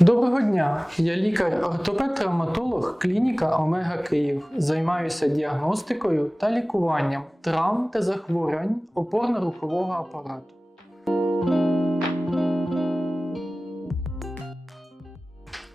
Доброго дня! Я лікар-ортопед-травматолог клініка Омега Київ. Займаюся діагностикою та лікуванням травм та захворювань опорно-рухового апарату.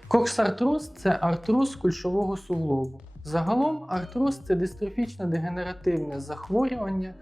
Коксартроз це артроз кульшового суглобу. Загалом артроз це дистрофічно-дегенеративне захворювання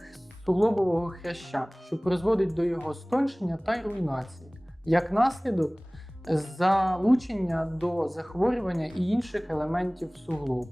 суглобового хряща, що призводить до його стоншення та руйнації. Як наслідок, залучення до захворювання і інших елементів суглобу.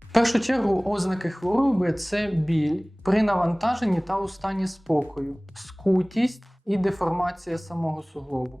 В першу чергу ознаки хвороби це біль при навантаженні та у стані спокою, скутість і деформація самого суглобу.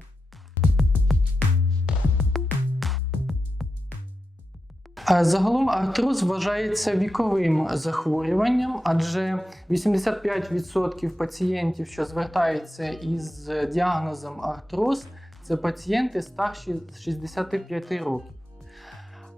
Загалом артроз вважається віковим захворюванням, адже 85% пацієнтів, що звертаються із діагнозом артроз, це пацієнти старші 65 років.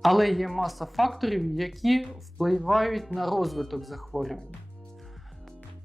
Але є маса факторів, які впливають на розвиток захворювання,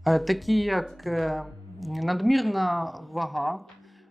Е, такі як е, надмірна вага,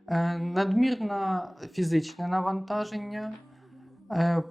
е, надмірне фізичне навантаження,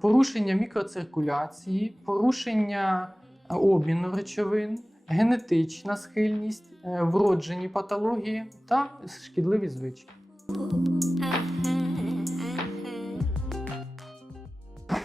порушення мікроциркуляції, порушення е, обміну речовин, генетична схильність, е, вроджені патології та шкідливі звички.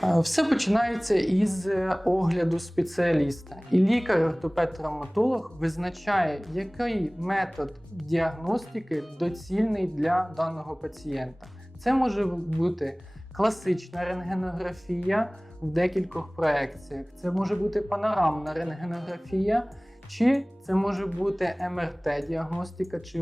Е, Все починається із е, огляду спеціаліста. І лікар-ортопед-травматолог визначає, який метод діагностики доцільний для даного пацієнта. Це може бути класична рентгенографія в декількох проекціях, це може бути панорамна рентгенографія, чи це може бути МРТ-діагностика чи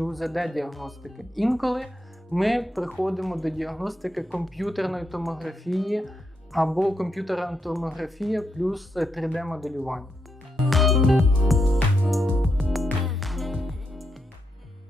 УЗД-діагностика. Інколи ми приходимо до діагностики комп'ютерної томографії або комп'ютерна томографія плюс 3D-моделювання.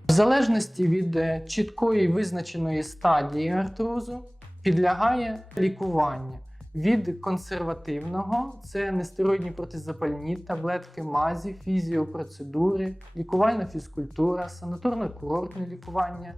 В залежності від е, чіткої визначеної стадії артрозу підлягає лікування від консервативного це нестероїдні протизапальні таблетки, мазі, фізіопроцедури, лікувальна фізкультура, санаторно-курортне лікування,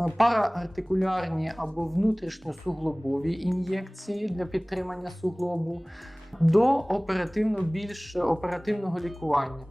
е, параартикулярні або внутрішньосуглобові ін'єкції для підтримання суглобу, до оперативно більш оперативного лікування,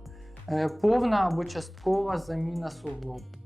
е, повна або часткова заміна суглобу.